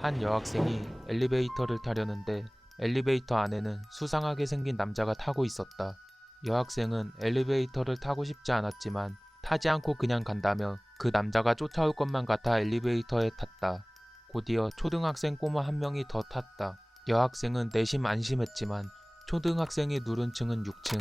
한 여학생이 엘리베이터를 타려는데 엘리베이터 안에는 수상하게 생긴 남자가 타고 있었다. 여학생은 엘리베이터를 타고 싶지 않았지만 타지 않고 그냥 간다며 그 남자가 쫓아올 것만 같아 엘리베이터에 탔다. 곧이어 초등학생 꼬마 한 명이 더 탔다. 여학생은 내심 안심했지만 초등학생이 누른 층은 6층,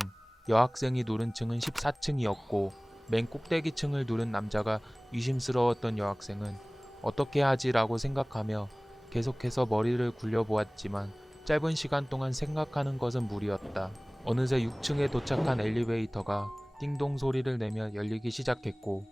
여학생이 누른 층은 14층이었고 맨 꼭대기 층을 누른 남자가 의심스러웠던 여학생은 어떻게 하지라고 생각하며 계속해서 머리를 굴려보았지만 짧은 시간 동안 생각하는 것은 무리였다. 어느새 6층에 도착한 엘리베이터가 띵동 소리를 내며 열리기 시작했고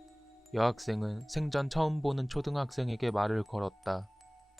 여학생은 생전 처음 보는 초등학생에게 말을 걸었다.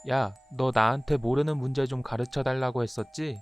야, 너 나한테 모르는 문제 좀 가르쳐 달라고 했었지?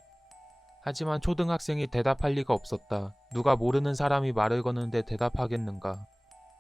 하지만 초등학생이 대답할 리가 없었다. 누가 모르는 사람이 말을 거는데 대답하겠는가?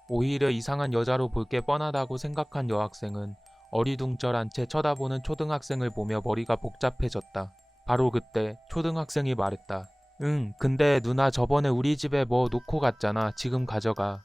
오히려 이상한 여자로 볼 게 뻔하다고 생각한 여학생은 어리둥절한 채 쳐다보는 초등학생을 보며 머리가 복잡해졌다. 바로 그때 초등학생이 말했다. 응, 근데 누나 저번에 우리 집에 뭐 놓고 갔잖아. 지금 가져가.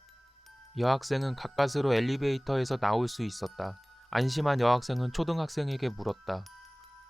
여학생은 가까스로 엘리베이터에서 나올 수 있었다. 안심한 여학생은 초등학생에게 물었다.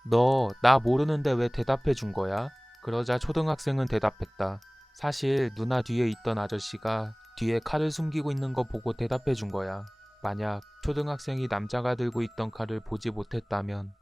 너 나 모르는데 왜 대답해 준 거야? 그러자 초등학생은 대답했다. 사실 누나 뒤에 있던 아저씨가 뒤에 칼을 숨기고 있는 거 보고 대답해 준 거야. 만약 초등학생이 남자가 들고 있던 칼을 보지 못했다면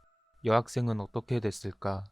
여학생은 어떻게 됐을까?